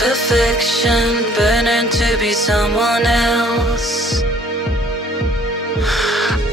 perfection, burning to be someone else.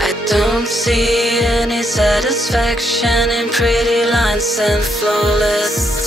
I don't see any satisfaction in pretty lines and flawless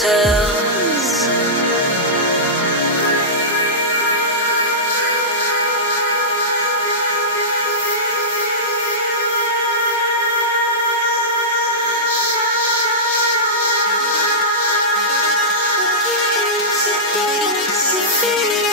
Yes,